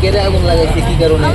কেড়ে আগুন লাগাইছে, কি কারণে?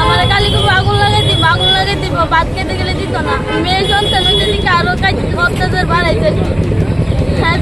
আমার লাগাই দিব খেতে গেলে না মেয়ে দিকে আরও কাজ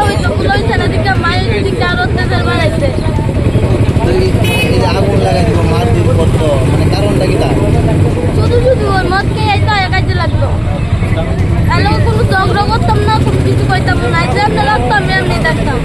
হইতো হইছে না দিকে মায়ের দিকে আরও অত্যাচার বাড়াইছে তো এই এই যে আগুন লাগাই দিব মার দিন করতো মানে কারণটা কি তার শুধু শুধু ওই মদ খেয়ে আইতো এক কাজে লাগতো তাহলে কোনো ঝগড়া করতাম না কোনো কিছু কইতাম না যেমনি লাগতো আমি এমনি দেখতাম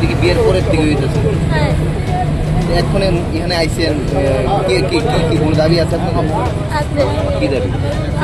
দেখি বিয়ের পরের থেকে হইতেছে হ্যাঁ। এখন এখানে আইসেন কি কি কি কি কোনো দাবি আছে আপনার? আছে। কি দাবি?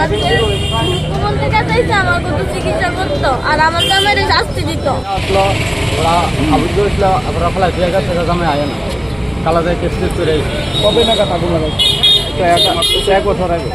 আজকে কোন থেকে চাইছে আমার কত চিকিৎসা করতো আর আমার জামাইয়ের শাস্তি দিত। আসলো ওরা আবদ্ধ হয়েছিল ওরা ফেলা দুই হাজার টাকা আয় না। কালা যায় কেস করে কবে নাগাদ আগুন এক বছর আগে।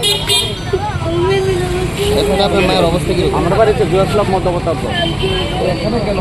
এখন আপনার মায়ের অবস্থা কি আমার বাড়িতে বৃহস্পতি মধ্যবতাব্য এখানে কেন?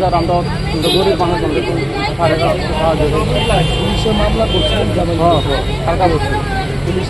যার আমরা গরিব মানুষ মামলা হ্যাঁ হ্যাঁ হালকা বলছি পুলিশ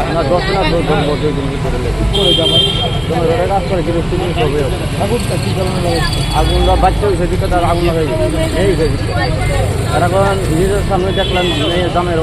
আমরা দশ না দশ জন বছর দিন ভিতরে। করে জামাই জমা রাত করে গিয়ে তিন হবে। আগুনটা কি কারণে লাগাচ্ছে আগুনটা বাচ্চা হয়েছে দিকে তার আগুন লাগাই এই হয়েছে আর এখন নিজের সামনে দেখলাম দামের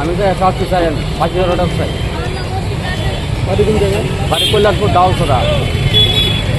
আমি তো শাস্তি চাই আমি পাঁচ হাজার টাকা চাই। বাড়ি কোন জায়গায় বাড়ি কল্যাণপুর ডাউসরা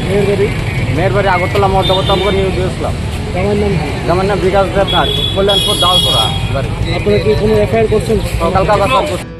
মেয়ের বাড়ি মেয়ের বাড়ি আগরতলা মধ্যবর্তম করে নিয়ে দিয়েছিলাম আমার নাম যেমন নাম বিকাশ দেবনাথ কল্যাণপুর ডাউসরা বাড়ি আপনারা কি কোনো এফআইআর করছেন? কালকা বাসার